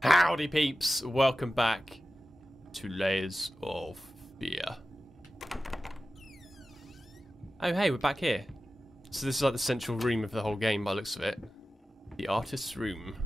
Howdy peeps, welcome back to Layers of Fear. Oh hey, we're back here. So this is like the central room of the whole game by looks of it. The artist's room.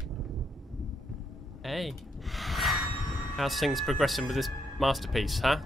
Hey. How's things progressing with this masterpiece, huh?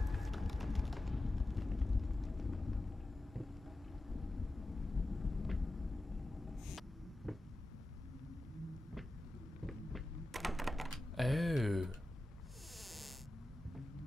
Oh.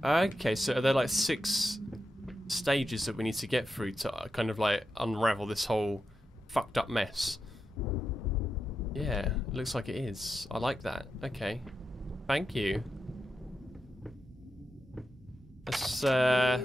Okay, so are there like six stages that we need to get through to uh, kind of like unravel this whole fucked up mess? Yeah, looks like it is. I like that. Okay. Thank you. Let's, uh...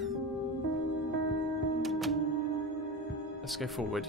Let's go forward.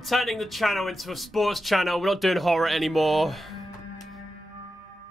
I'm turning the channel into a sports channel. We're not doing horror anymore.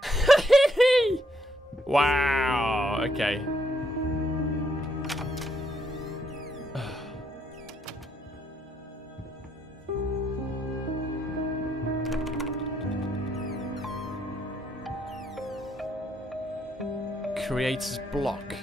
wow. Okay. Creator's block.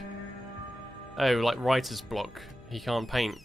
Oh, like writer's block. He can't paint.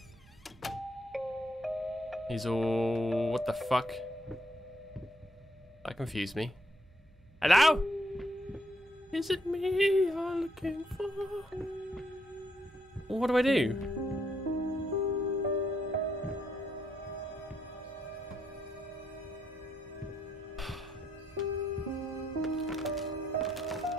He's all... What the fuck? That confused me. Hello? Is it me you're looking for? What do I do?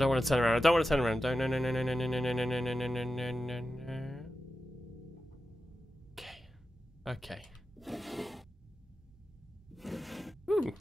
I don't want to turn around. I don't want to turn around. Don't. No. No. No. No. No. No. No. No. No. No. No. No. No. No. No. Okay. Okay. Ooh.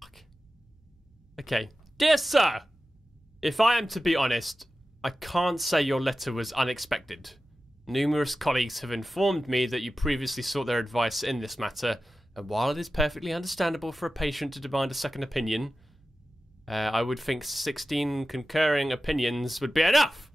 Fuck. Okay. Dear sir, if I am to be honest, I can't say your letter was unexpected. Numerous colleagues have informed me that you previously sought their advice in this matter, and while it is perfectly understandable for a patient to demand a second opinion, uh, I would think 16 concurring opinions would be enough.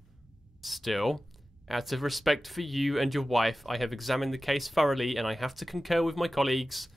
Still, out of respect for you and your wife, I have examined the case thoroughly and I have to concur with my colleagues.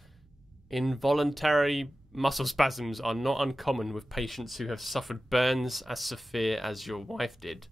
Involuntary muscle spasms are not uncommon with patients who have suffered burns as severe as your wife did.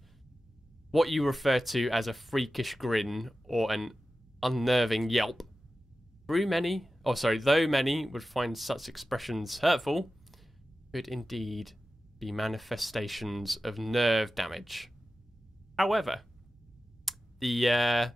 What you refer to as a freakish grin or an unnerving yelp. Through many, oh sorry, though many would find such expressions hurtful, could indeed be manifestations of nerve damage. However, the uh,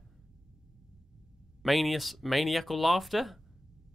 manias, maniacal laughter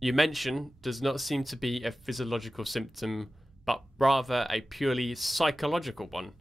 you mention does not seem to be a physiological symptom, but rather a purely psychological one.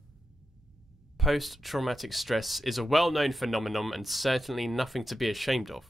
Post traumatic stress is a well known phenomenon and certainly nothing to be ashamed of.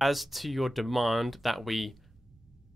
As to your demand that we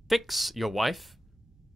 fix your wife,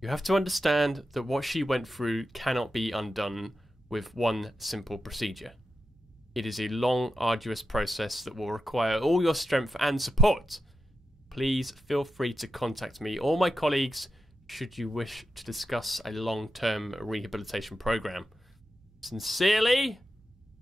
you have to understand that what she went through cannot be undone with one simple procedure. It is a long, arduous process that will require all your strength and support. Please feel free to contact me or my colleagues should you wish to discuss a long term rehabilitation program. Sincerely,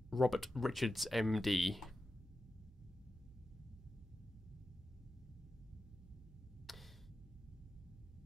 Robert Richards, MD.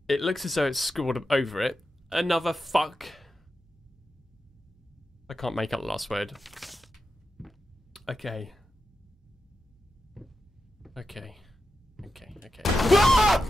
It looks as though it's scribbled over it. Another fuck. I can't make out the last word. Okay. Okay. Okay, okay. Ah!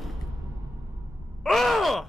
Ah!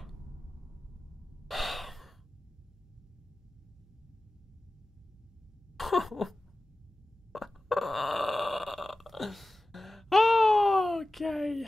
oh, okay.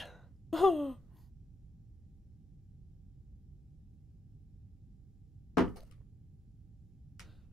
Oh.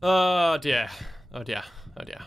Oh dear. Oh dear. Oh dear.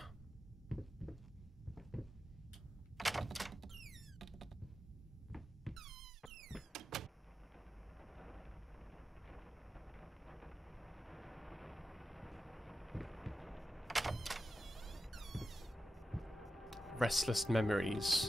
Restless memories.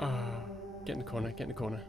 Uh, get in the corner, get in the corner.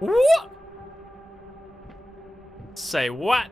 What? Say what?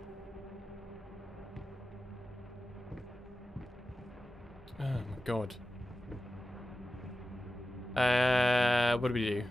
Oh my god. Uh, what do we do?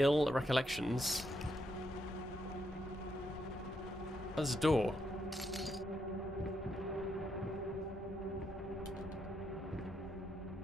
Ill recollections. There's a door.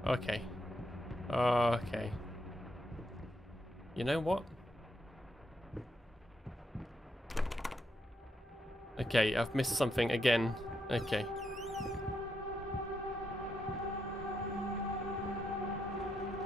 Okay. Okay. You know what? Okay, I've missed something again. Okay.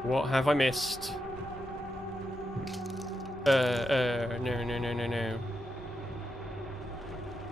What have I missed? Uh, uh, no, no, no, no, no.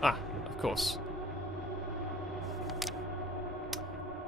Ah, of course.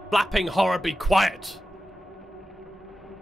Flapping horror, be quiet!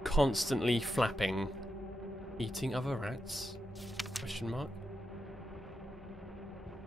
Constantly flapping. Eating other rats? Question mark.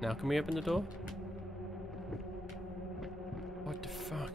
Now can we open the door? What the fuck?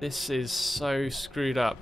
This is so screwed up.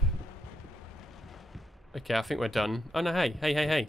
Okay, I think we're done. Oh no, hey, hey, hey, hey.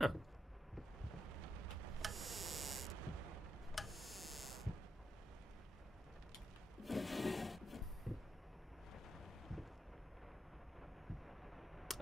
Huh.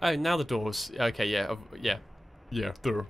Oh, now the doors. Okay, yeah, yeah. Yeah, there.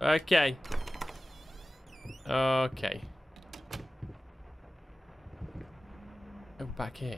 Okay. Okay. Oh, back here.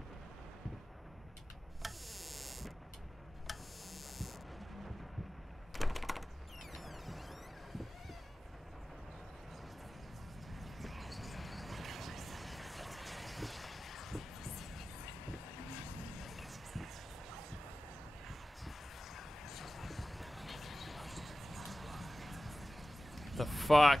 The fuck?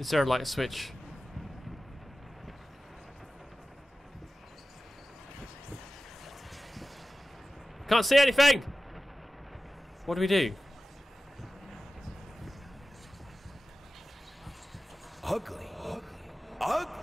Is there a light switch? Can't see anything! What do we do? Ugly. Ugly.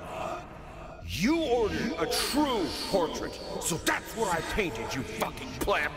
You ordered a true portrait, so that's what I painted, you fucking pleb.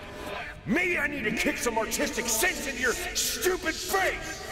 Maybe I need to kick some artistic sense into your stupid face!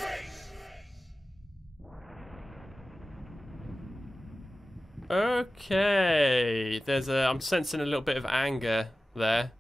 Okay. There's a I'm sensing a little bit of anger there.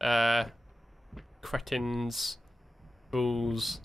Uh cretins, fools.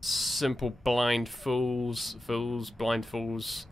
Simple blind fools, fools, blind fools.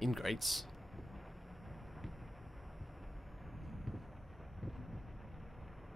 Ingrates.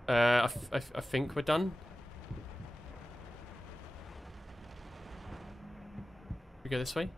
Uh, I, think we're done. We go this way?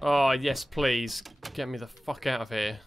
Oh, yes, please. Get me the fuck out of here.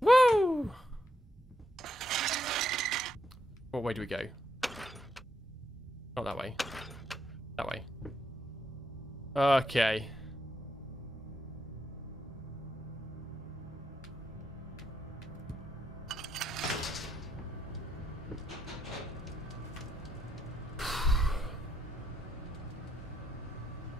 Woo! Oh, what way do we go? Not that way. That way. Okay.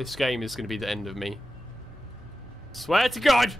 This game is going to be the end of me. Swear to God!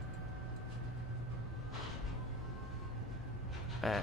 Uh...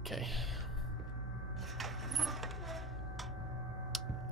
Okay.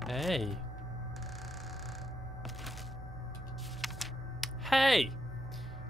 Hey. Hey!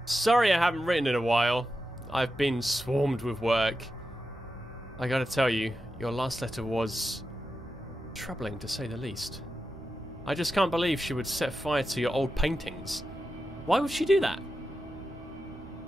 Sorry I haven't written in a while. I've been swarmed with work. I gotta tell you, your last letter was troubling to say the least. I just can't believe she would set fire to your old paintings. Why would she do that?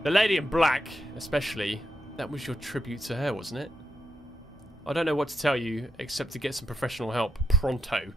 The lady in black, especially, that was your tribute to her, wasn't it? I don't know what to tell you, except to get some professional help, pronto.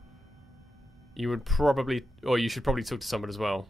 You would probably, or you should probably talk to someone as well.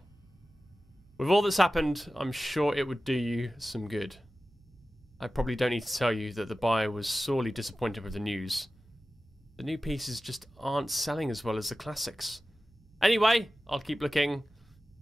With all that's happened, I'm sure it would do you some good. I probably don't need to tell you that the buyer was sorely disappointed with the news. The new pieces just aren't selling as well as the classics. Anyway, I'll keep looking.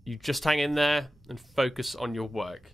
You just hang in there and focus on your work.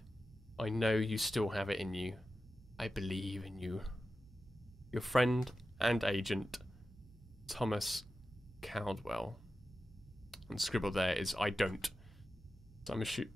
I know you still have it in you. I believe in you. Your friend and agent, Thomas Caldwell. And scribbled there is I don't. So I'm, assu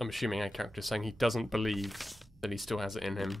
I'm assuming our character is saying he doesn't believe that he still has it in him.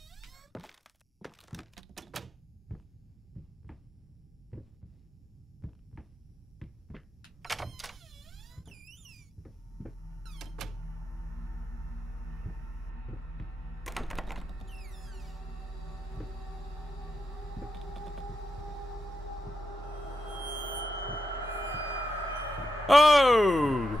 Oh!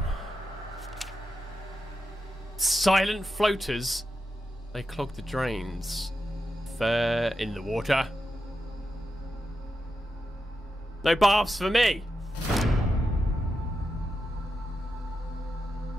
Silent floaters. They clog the drains. Fair in the water. No baths for me.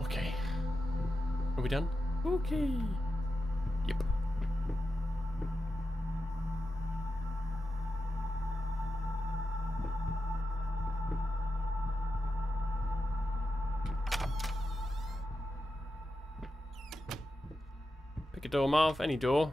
Okay. Are we done? Okay. Pick a door, Marv. Any door.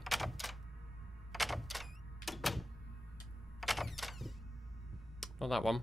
Not that one.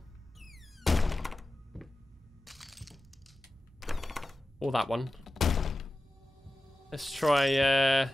Or that one. Let's try, uh...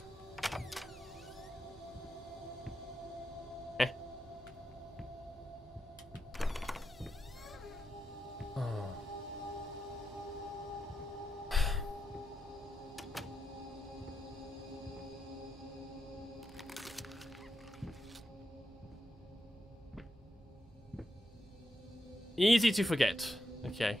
Easy to forget. Okay.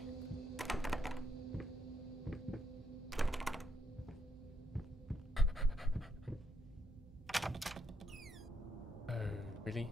Oh, really?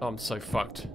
Oh, I'm so fucked.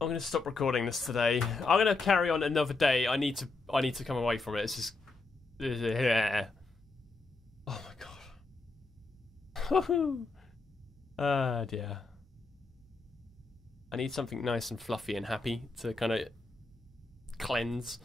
I'm gonna stop recording this today. I'm gonna carry on another day. I need to. I need to come away from it. It's just. Oh my god. Ah dear. I need something nice and fluffy and happy to kind of cleanse.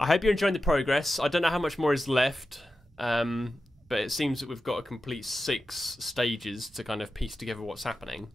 I hope you're enjoying the progress. I don't know how much more is left, um, but it seems that we've got a complete six stages to kind of piece together what's happening.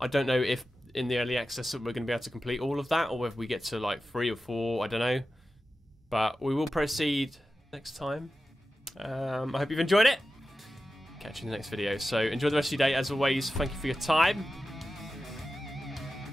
I don't know if in the early access that we're going to be able to complete all of that, or whether we get to like three or four. I don't know, but we will proceed next time. Um, I hope you've enjoyed it. Catch you in the next video. So enjoy the rest of your day. As always, thank you for your time.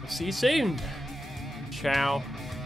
I'll see you soon. Ciao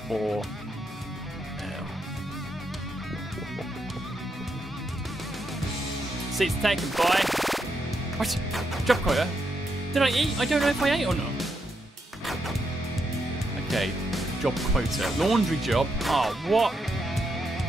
for now. Seats taken, boy. What? Drop quota? Did I eat? I don't know if I ate or not. Okay, job quota. Laundry job. Oh, what?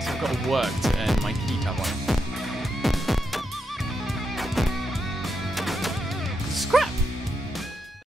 So I've got to work to earn my key keep